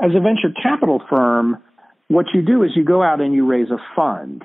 As a venture capital firm, what you do is you go out and you raise a fund.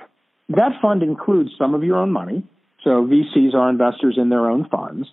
That fund includes some of your own money. So VCs are investors in their own funds,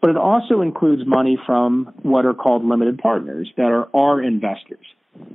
but it also includes money from what are called limited partners that are our investors.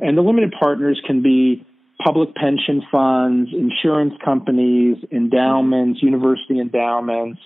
And the limited partners can be public pension funds, insurance companies, endowments, university endowments.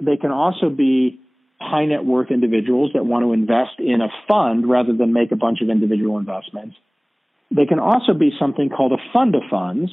They can also be high net worth individuals that want to invest in a fund rather than make a bunch of individual investments. They can also be something called a fund of funds,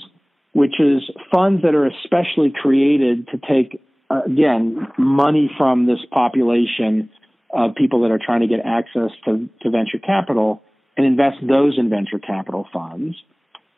which is funds that are especially created to take, again, money from this population of people that are trying to get access to, to venture capital and invest those in venture capital funds.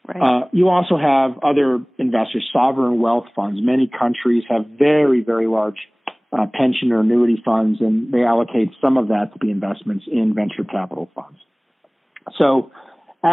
Right. Uh, you also have other investors, sovereign wealth funds. Many countries have very, very large uh, pension or annuity funds, and they allocate some of that to be investments in venture capital funds. So,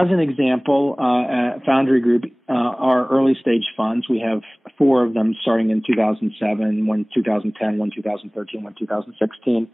as an example, uh, at Foundry Group, uh, our early stage funds, we have four of them starting in 2007, one 2010, one 2013, one 2016.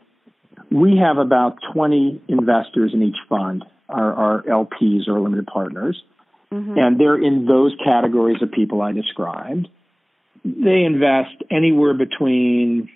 We have about 20 investors in each fund, our, our LPs or limited partners. Mm-hmm. And they're in those categories of people I described. They invest anywhere between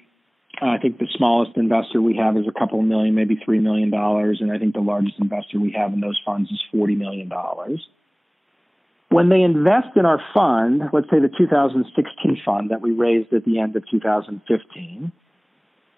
I think the smallest investor we have is a couple of million, maybe $3 million. And I think the largest investor we have in those funds is $40 million. When they invest in our fund, let's say the 2016 fund that we raised at the end of 2015,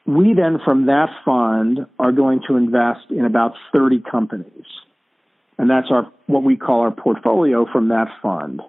we then from that fund are going to invest in about 30 companies. And that's our what we call our portfolio from that fund.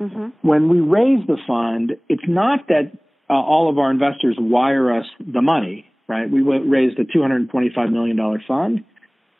Mm-hmm. When we raise the fund, it's not that uh, all of our investors wire us the money, right? We raised a $225 million fund,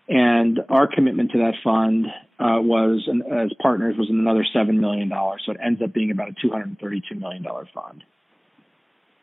and our commitment to that fund uh, was, as partners, was another $7 million. So it ends up being about a $232 million fund.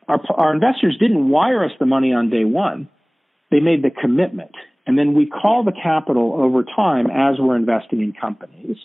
Our, our investors didn't wire us the money on day one. They made the commitment. And then we call the capital over time as we're investing in companies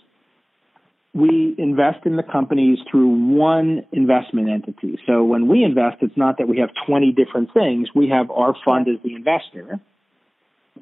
we invest in the companies through one investment entity. So when we invest, it's not that we have 20 different things. We have our fund as the investor.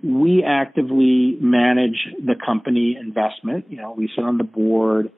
We actively manage the company investment. You know, we sit on the board,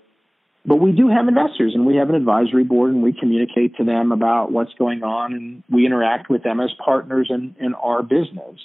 but we do have investors and we have an advisory board and we communicate to them about what's going on and we interact with them as partners in, in our business.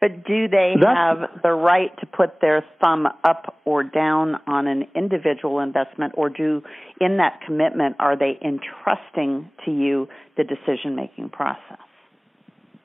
But do they have the right to put their thumb up or down on an individual investment, or do in that commitment are they entrusting to you the decision making process?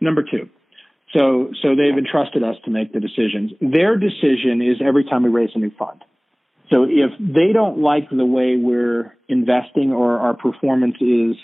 Number two. So, so they've entrusted us to make the decisions. Their decision is every time we raise a new fund. So if they don't like the way we're investing or our performance is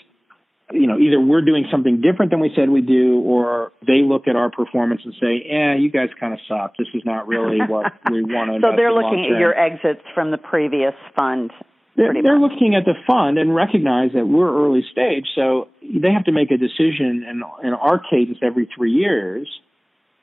you know, either we're doing something different than we said we do, or they look at our performance and say, "Yeah, you guys kind of suck. This is not really what we want to." Do. So they're looking at your exits from the previous fund. They're, they're looking at the fund and recognize that we're early stage, so they have to make a decision. And in our case, it's every three years.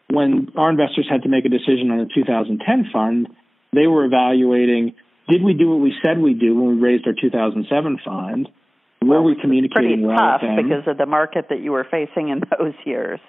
When our investors had to make a decision on the 2010 fund, they were evaluating: Did we do what we said we do when we raised our 2007 fund? Were we communicating pretty well tough because of the market that you were facing in those years.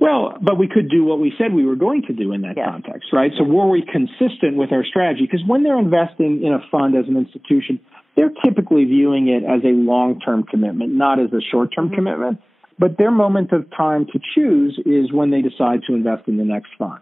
Well, but we could do what we said we were going to do in that yes. context, right? So were we consistent with our strategy? Because when they're investing in a fund as an institution, they're typically viewing it as a long-term commitment, not as a short-term mm-hmm. commitment. But their moment of time to choose is when they decide to invest in the next fund.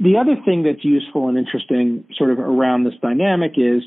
The other thing that's useful and interesting sort of around this dynamic is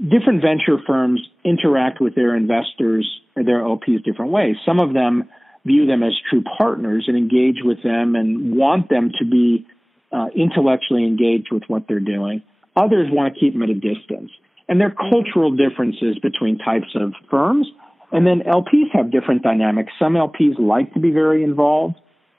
different venture firms interact with their investors or their LPs different ways. Some of them view them as true partners and engage with them and want them to be uh, intellectually engaged with what they're doing. Others want to keep them at a distance. And there are cultural differences between types of firms. And then LPs have different dynamics. Some LPs like to be very involved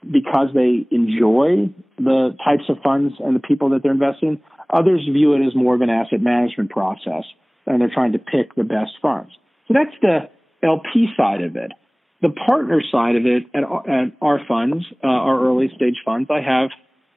because they enjoy the types of funds and the people that they're investing in. Others view it as more of an asset management process and they're trying to pick the best funds. So that's the LP side of it. The partner side of it at, at our funds, uh, our early stage funds, I have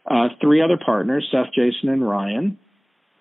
uh, three other partners, Seth, Jason, and Ryan.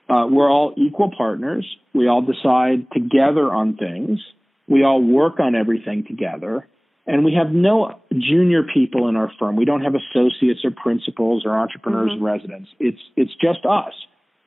Uh, we're all equal partners. We all decide together on things. We all work on everything together. And we have no junior people in our firm. We don't have associates or principals or entrepreneurs mm-hmm. residents. It's it's just us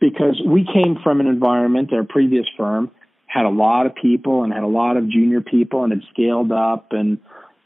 because we came from an environment, our previous firm had a lot of people and had a lot of junior people and had scaled up and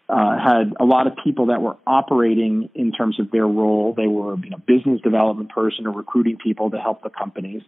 uh, had a lot of people that were operating in terms of their role. They were you know, business development person or recruiting people to help the companies.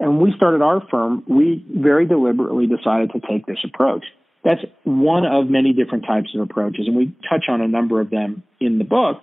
And when we started our firm, we very deliberately decided to take this approach. That's one of many different types of approaches, and we touch on a number of them in the book.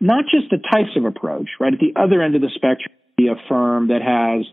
Not just the types of approach, right? At the other end of the spectrum, be a firm that has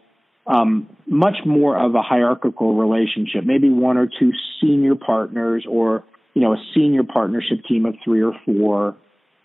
um, much more of a hierarchical relationship, maybe one or two senior partners or you know a senior partnership team of three or four,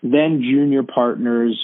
then junior partners,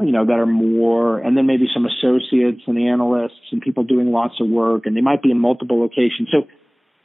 you know that are more, and then maybe some associates and analysts and people doing lots of work, and they might be in multiple locations. So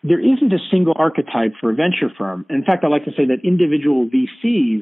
there isn't a single archetype for a venture firm. In fact, I like to say that individual VCs,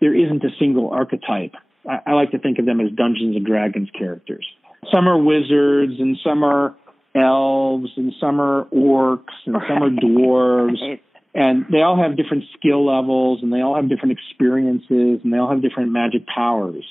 there isn't a single archetype I, I like to think of them as Dungeons and Dragons characters. some are wizards and some are elves and some are orcs and right. some are dwarves. Right. And they all have different skill levels and they all have different experiences and they all have different magic powers.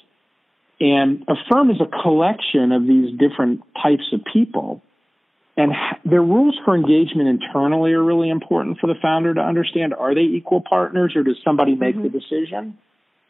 And a firm is a collection of these different types of people. And their rules for engagement internally are really important for the founder to understand. Are they equal partners or does somebody make mm-hmm. the decision?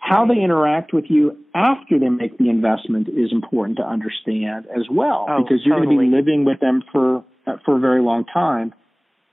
How they interact with you after they make the investment is important to understand as well, oh, because you're totally. going to be living with them for uh, for a very long time.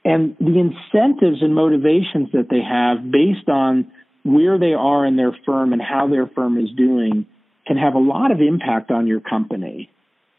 And the incentives and motivations that they have based on where they are in their firm and how their firm is doing can have a lot of impact on your company.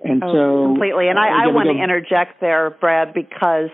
And oh, so completely. And I, I want to interject there, Brad, because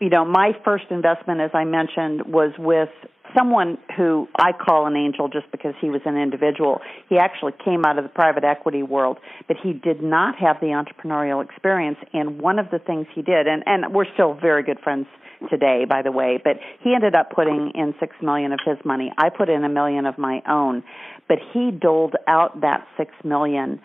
you know my first investment, as I mentioned, was with someone who I call an angel just because he was an individual. He actually came out of the private equity world, but he did not have the entrepreneurial experience. And one of the things he did, and, and we're still very good friends today, by the way, but he ended up putting in six million of his money. I put in a million of my own, but he doled out that six million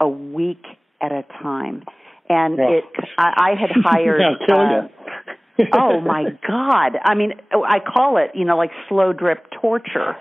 a week at a time. And it, I, I had hired. yeah, uh, oh my God. I mean, I call it, you know, like slow drip torture.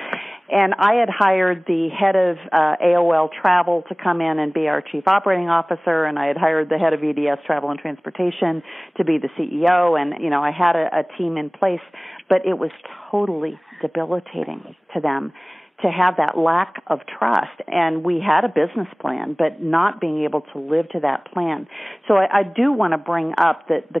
And I had hired the head of uh, AOL Travel to come in and be our chief operating officer, and I had hired the head of EDS Travel and Transportation to be the CEO, and you know I had a, a team in place, but it was totally debilitating to them to have that lack of trust. And we had a business plan, but not being able to live to that plan. So I, I do want to bring up that the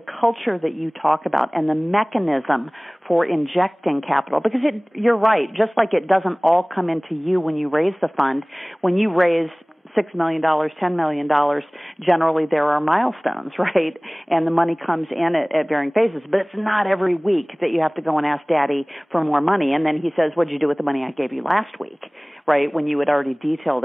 culture that you talk about and the mechanism for injecting capital, because it, you're right, just like it doesn't all come into you when you raise the fund, when you raise six million dollars, ten million dollars, generally there are milestones, right? And the money comes in at, at varying phases. But it's not every week that you have to go and ask daddy for more money. And then he says, What'd you do with the money I gave you last week? Right? When you had already detailed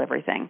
everything.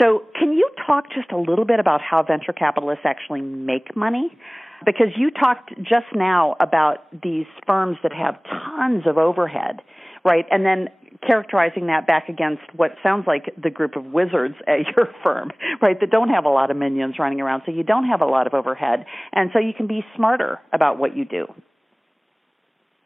So can you talk just a little bit about how venture capitalists actually make money? Because you talked just now about these firms that have tons of overhead, right? And then characterizing that back against what sounds like the group of wizards at your firm, right, that don't have a lot of minions running around. So you don't have a lot of overhead. And so you can be smarter about what you do.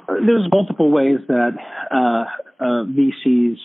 There's multiple ways that uh, uh, VCs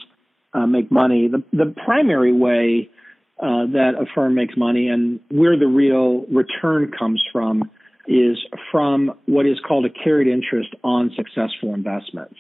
uh, make money. The, the primary way uh, that a firm makes money and where the real return comes from is from what is called a carried interest on successful investments.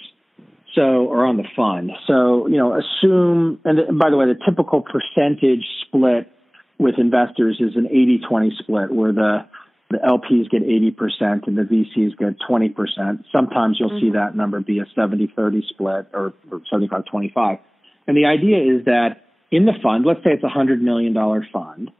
So, or on the fund. So, you know, assume, and by the way, the typical percentage split with investors is an 80-20 split where the, the LPs get 80% and the VCs get 20%. Sometimes you'll mm-hmm. see that number be a 70-30 split or, or 75-25. And the idea is that in the fund, let's say it's a $100 million fund,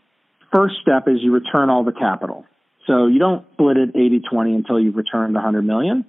first step is you return all the capital. So you don't split it 80-20 until you've returned the 100 million.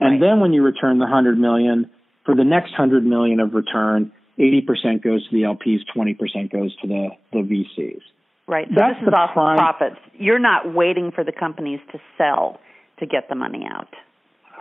And right. then when you return the 100 million, for the next 100 million of return, 80% goes to the LPs, 20% goes to the, the VCs. Right. So That's this is off prime. profits. You're not waiting for the companies to sell to get the money out.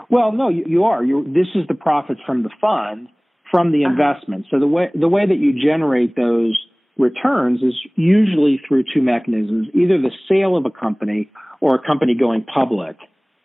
Well, no, you, you are. You're, this is the profits from the fund, from the uh-huh. investment. So the way the way that you generate those returns is usually through two mechanisms: either the sale of a company or a company going public,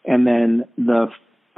and then the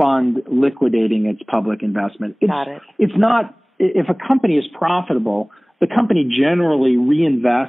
fund liquidating its public investment. It's, Got it. It's not, if a company is profitable, the company generally reinvests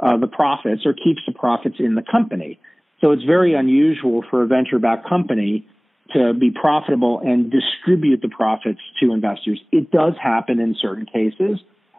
uh, the profits or keeps the profits in the company. So it's very unusual for a venture backed company to be profitable and distribute the profits to investors. It does happen in certain cases,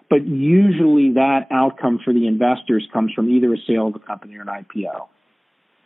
but usually that outcome for the investors comes from either a sale of the company or an IPO.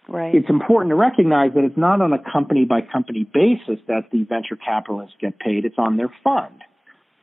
Right. It's important to recognize that it's not on a company by company basis that the venture capitalists get paid. It's on their fund.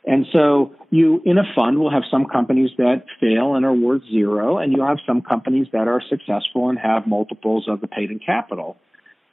And so you, in a fund, will have some companies that fail and are worth zero, and you'll have some companies that are successful and have multiples of the paid in capital.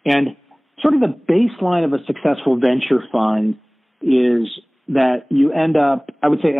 And sort of the baseline of a successful venture fund is that you end up, I would say,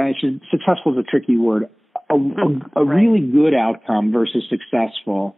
successful is a tricky word, a, a, a mm-hmm. right. really good outcome versus successful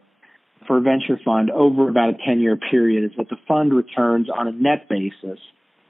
for a venture fund over about a 10 year period is that the fund returns on a net basis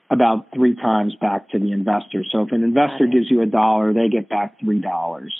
about three times back to the investor. So if an investor gives you a dollar, they get back three dollars.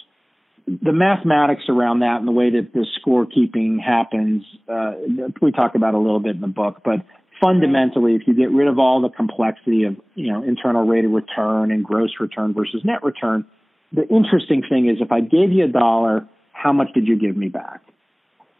the mathematics around that and the way that the scorekeeping happens, uh, we talk about a little bit in the book, but fundamentally, if you get rid of all the complexity of, you know, internal rate of return and gross return versus net return, the interesting thing is if I gave you a dollar, how much did you give me back?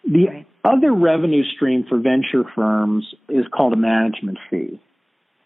The right. other revenue stream for venture firms is called a management fee.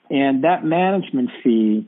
And that management fee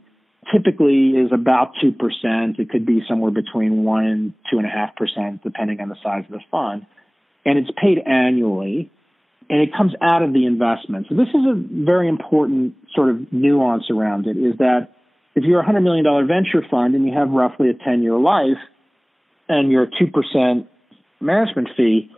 typically is about 2%. It could be somewhere between 1 and 2.5%, depending on the size of the fund. And it's paid annually, and it comes out of the investment. So this is a very important sort of nuance around it, is that if you're a $100 million venture fund and you have roughly a 10-year life, and you're a 2% management fee,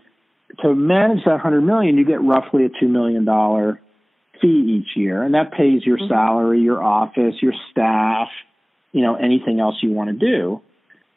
to manage that 100 million, you get roughly a $2 million fee each year, and that pays your mm-hmm. salary, your office, your staff, you know, anything else you want to do.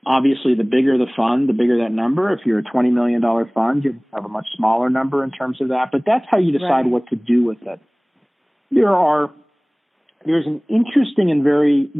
Obviously, the bigger the fund, the bigger that number. If you're a $20 million fund, you have a much smaller number in terms of that, but that's how you decide right. what to do with it. There are there's an interesting and very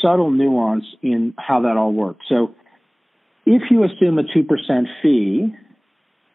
subtle nuance in how that all works. So, if you assume a 2% fee,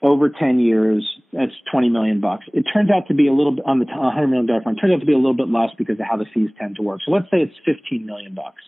over 10 years, that's 20 million bucks. It turns out to be a little bit on the 100 million dollar fund. Turns out to be a little bit less because of how the fees tend to work. So let's say it's 15 million bucks.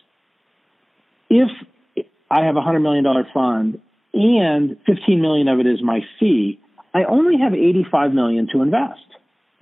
If I have a 100 million dollar fund and 15 million of it is my fee, I only have 85 million to invest.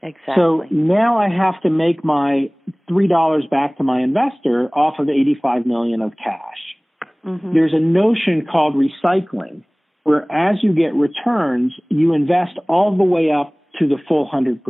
Exactly. So now I have to make my three dollars back to my investor off of 85 million of cash. Mm-hmm. There's a notion called recycling where as you get returns, you invest all the way up to the full 100%.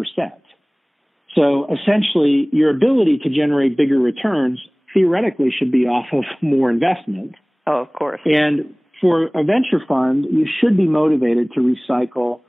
So essentially, your ability to generate bigger returns theoretically should be off of more investment. Oh, of course. And for a venture fund, you should be motivated to recycle.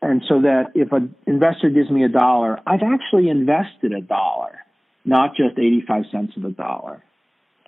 And so that if an investor gives me a dollar, I've actually invested a dollar, not just 85 cents of a dollar.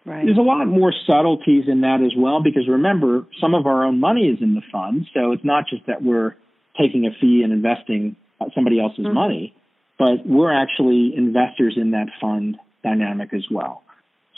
Right. There's a lot more subtleties in that as well because remember, some of our own money is in the fund, so it's not just that we're taking a fee and investing somebody else's mm-hmm. money, but we're actually investors in that fund dynamic as well.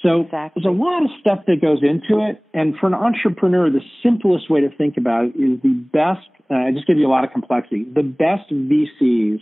So exactly. there's a lot of stuff that goes into it, and for an entrepreneur, the simplest way to think about it is the best. Uh, I just give you a lot of complexity. The best VCs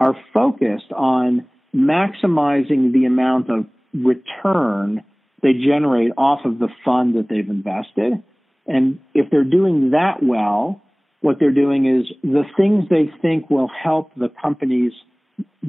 are focused on maximizing the amount of return they generate off of the fund that they've invested. And if they're doing that well, what they're doing is the things they think will help the companies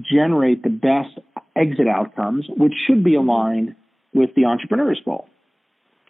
generate the best exit outcomes, which should be aligned with the entrepreneur's goal.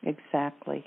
Exactly.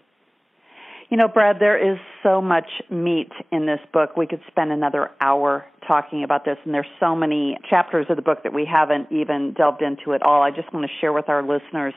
You know, Brad, there is so much meat in this book. We could spend another hour talking about this, and there's so many chapters of the book that we haven't even delved into at all. I just want to share with our listeners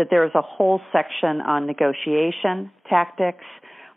that there is a whole section on negotiation tactics,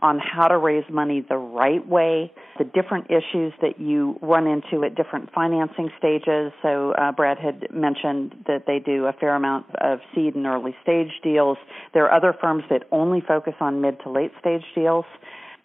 on how to raise money the right way, the different issues that you run into at different financing stages. So, uh, Brad had mentioned that they do a fair amount of seed and early stage deals. There are other firms that only focus on mid to late stage deals.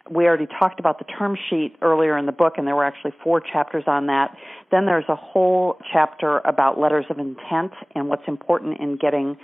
We already talked about the term sheet earlier in the book, and there were actually four chapters on that. Then there's a whole chapter about letters of intent and what's important in getting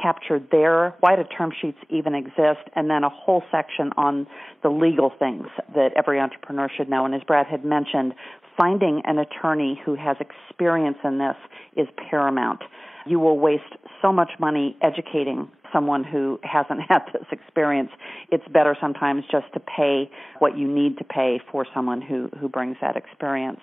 captured there, why do term sheets even exist, and then a whole section on the legal things that every entrepreneur should know. And as Brad had mentioned, finding an attorney who has experience in this is paramount. You will waste so much money educating someone who hasn't had this experience. It's better sometimes just to pay what you need to pay for someone who, who brings that experience.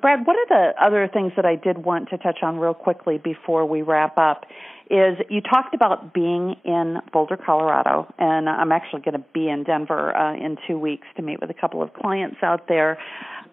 Brad, one of the other things that I did want to touch on real quickly before we wrap up? Is you talked about being in Boulder, Colorado, and I'm actually going to be in Denver uh, in two weeks to meet with a couple of clients out there.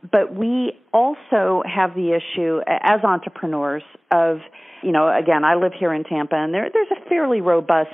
But we also have the issue as entrepreneurs of, you know, again, I live here in Tampa, and there, there's a fairly robust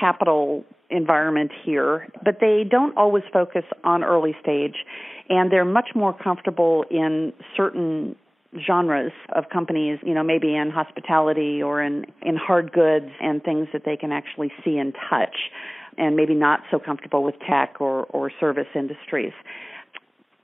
capital environment here, but they don't always focus on early stage and they're much more comfortable in certain genres of companies, you know, maybe in hospitality or in, in hard goods and things that they can actually see and touch, and maybe not so comfortable with tech or, or service industries.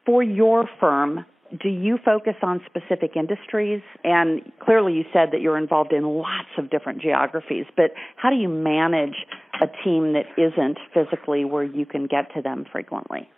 For your firm, do you focus on specific industries? And clearly, you said that you're involved in lots of different geographies, but how do you manage a team that isn't physically where you can get to them frequently?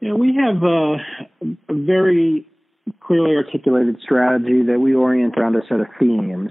Yeah, we have a, a very clearly articulated strategy that we orient around a set of themes.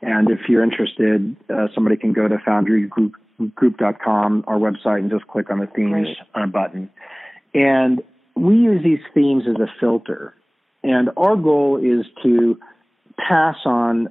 And if you're interested, uh, somebody can go to foundrygroup.com, our website, and just click on the themes uh, button. And we use these themes as a filter. And our goal is to pass on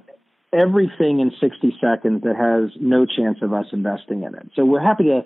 everything in 60 seconds that has no chance of us investing in it. So we're happy to,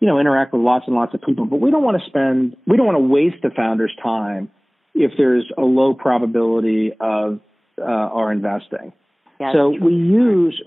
you know, interact with lots and lots of people, but we don't want to spend, we don't want to waste the founder's time if there's a low probability of uh, our investing. Yeah, so we use,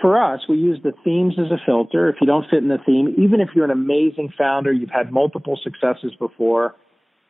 for us, we use the themes as a filter. If you don't fit in the theme, even if you're an amazing founder, you've had multiple successes before,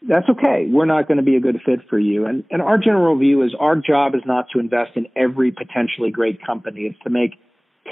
that's okay. We're not going to be a good fit for you. And, and our general view is our job is not to invest in every potentially great company. It's to make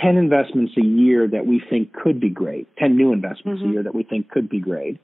10 investments a year that we think could be great, 10 new investments mm-hmm. a year that we think could be great.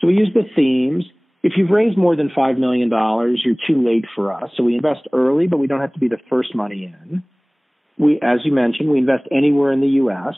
So we use the themes. If you've raised more than $5 million, you're too late for us. So we invest early, but we don't have to be the first money in. We, as you mentioned, we invest anywhere in the U.S.,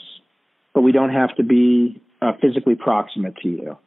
but we don't have to be uh, physically proximate to you.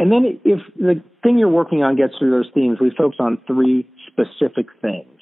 And then if the thing you're working on gets through those themes, we focus on three specific things.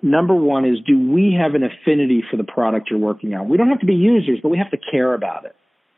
Number one is do we have an affinity for the product you're working on? We don't have to be users, but we have to care about it.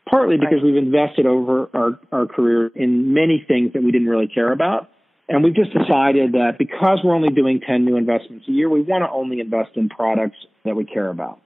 Partly because right. we've invested over our, our career in many things that we didn't really care about. And we've just decided that because we're only doing 10 new investments a year, we want to only invest in products that we care about.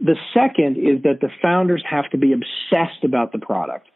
The second is that the founders have to be obsessed about the product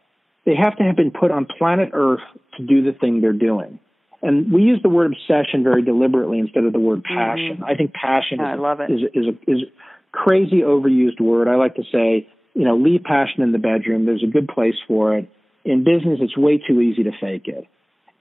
they have to have been put on planet Earth to do the thing they're doing. And we use the word obsession very deliberately instead of the word mm-hmm. passion. Mm-hmm. I think passion I is, love it. is, is, a, is a crazy overused word. I like to say, you know, leave passion in the bedroom. There's a good place for it. In business, it's way too easy to fake it.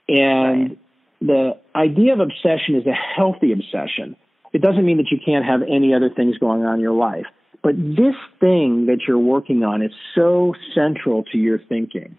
And right. the idea of obsession is a healthy obsession. It doesn't mean that you can't have any other things going on in your life. But this thing that you're working on is so central to your thinking.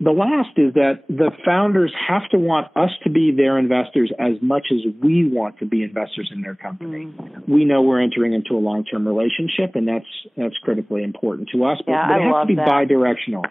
The last is that the founders have to want us to be their investors as much as we want to be investors in their company. Mm-hmm. We know we're entering into a long-term relationship, and that's that's critically important to us. But, yeah, but it has to be that. bi-directional.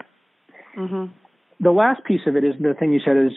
Mm-hmm. The last piece of it is the thing you said is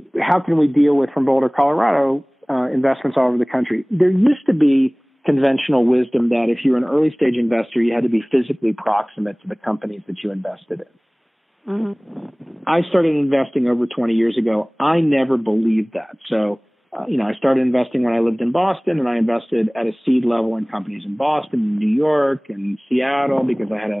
how can we deal with from Boulder, Colorado, uh, investments all over the country? There used to be conventional wisdom that if you're an early stage investor, you had to be physically proximate to the companies that you invested in. Mm-hmm. I started investing over 20 years ago. I never believed that. So, uh, you know, I started investing when I lived in Boston, and I invested at a seed level in companies in Boston, New York, and Seattle because I had a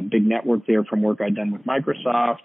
big network there from work I'd done with Microsoft,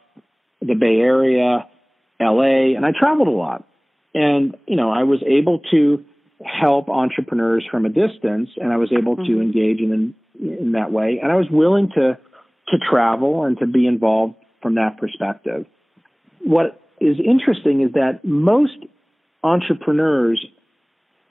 the Bay Area, LA, and I traveled a lot. And, you know, I was able to help entrepreneurs from a distance, and I was able mm-hmm. to engage in in that way. And I was willing to to travel and to be involved from that perspective. What is interesting is that most entrepreneurs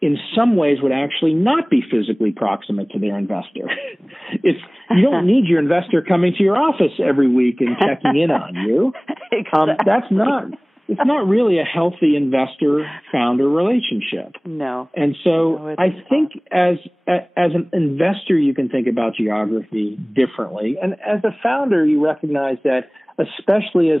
in some ways would actually not be physically proximate to their investor. it's you don't need your investor coming to your office every week and checking in on you. Exactly. Um, that's not it's not really a healthy investor founder relationship. No. And so no, I think as as an investor you can think about geography differently and as a founder you recognize that especially as,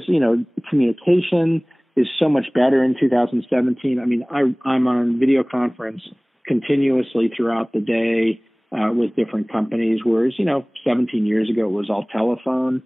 you know, communication is so much better in 2017. I mean, I I'm on video conference continuously throughout the day uh, with different companies whereas, you know, 17 years ago it was all telephone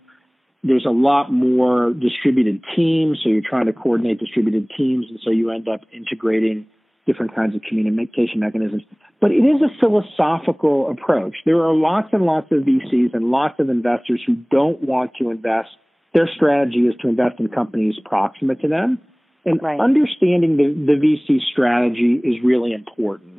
there's a lot more distributed teams, so you're trying to coordinate distributed teams, and so you end up integrating different kinds of communication mechanisms. But it is a philosophical approach. There are lots and lots of VCs and lots of investors who don't want to invest. Their strategy is to invest in companies proximate to them. And right. understanding the, the VC strategy is really important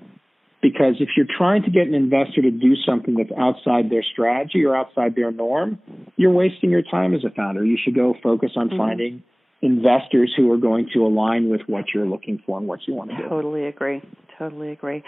because if you're trying to get an investor to do something that's outside their strategy or outside their norm, you're wasting your time as a founder. You should go focus on mm-hmm. finding investors who are going to align with what you're looking for and what you want to do. Totally agree. Totally agree.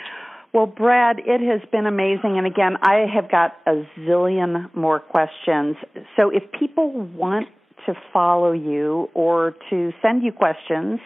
Well, Brad, it has been amazing. And again, I have got a zillion more questions. So if people want to follow you or to send you questions,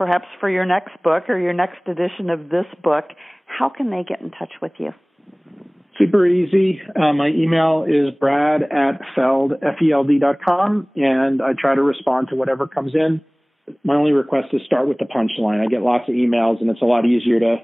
perhaps for your next book or your next edition of this book, how can they get in touch with you? Super easy. Uh, my email is brad at feld, F-E-L-D dot com, and I try to respond to whatever comes in. My only request is start with the punchline. I get lots of emails, and it's a lot easier to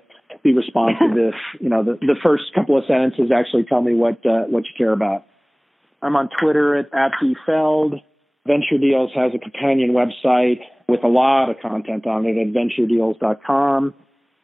be responsive if you know the, the first couple of sentences actually tell me what uh, what you care about. I'm on Twitter at, at Feld. Venture Deals has a companion website with a lot of content on it at venturedeals.com.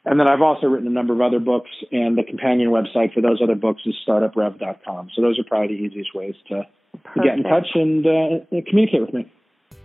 And then I've also written a number of other books, and the companion website for those other books is startuprev.com. So those are probably the easiest ways to, to get in touch and uh, communicate with me.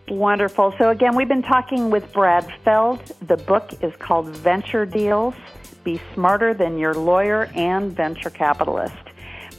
Wonderful. So, again, we've been talking with Brad Feld. The book is called Venture Deals Be Smarter Than Your Lawyer and Venture Capitalist.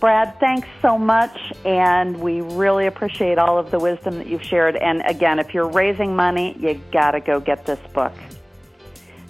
Brad, thanks so much, and we really appreciate all of the wisdom that you've shared. And again, if you're raising money, you got to go get this book.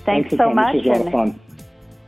Thanks, thanks so much. This was a lot of fun.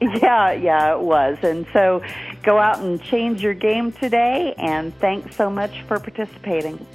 Yeah, yeah, it was. And so go out and change your game today, and thanks so much for participating.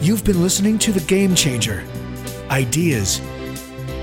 You've been listening to The Game Changer Ideas,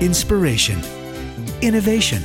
Inspiration, Innovation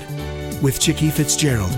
with Chicke Fitzgerald.